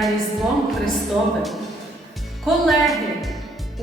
та Різдвом Христовим. Колеги,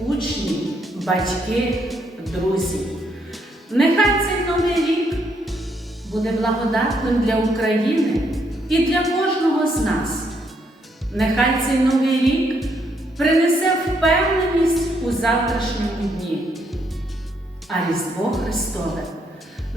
учні, батьки, друзі. Нехай цей новий рік буде благодатним для України і для кожного з нас. Нехай цей новий рік принесе впевненість у завтрашньому дні. А Різдво Христове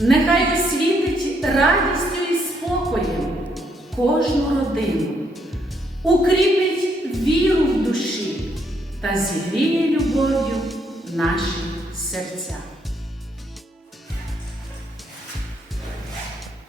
нехай освітить радістю і спокоєм кожну родину, укріпить віру в душі та зігріє любов'ю наші серця.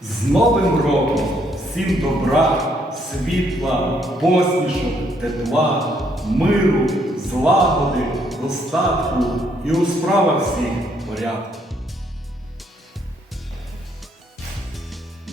З Новим роком всім добра, світла, посмішок, тепла, миру, злагоди, достатку і у справах всіх порядку.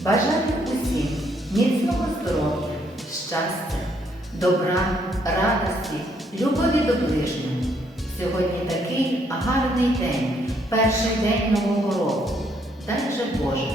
Бажаю усім міцного здоров'я, щастя, добра, радості, любові до ближнього. Сьогодні такий гарний день, перший день Нового року. Дай же Боже,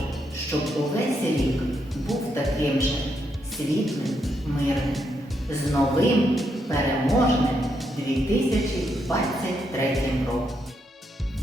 щоб увесь рік був таким же світлим, мирним, з новим переможним 2023 роком.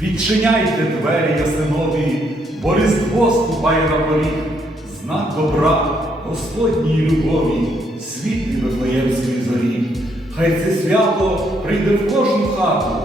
Відчиняйте двері ясинові, бо Різдво ступає на поріг, знак добра, Господньої любові, світлі Вифлеємської зорі. Хай це свято прийде в кожну хату,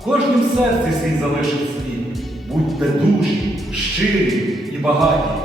в кожнім серці свій залишить світ. Будьте дужі, щирі і багаті,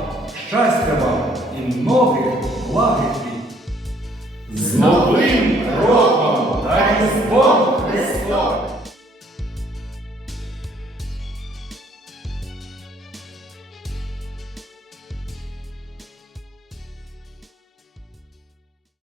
щастя вам і многих благих літ. З Новим роком та Христом!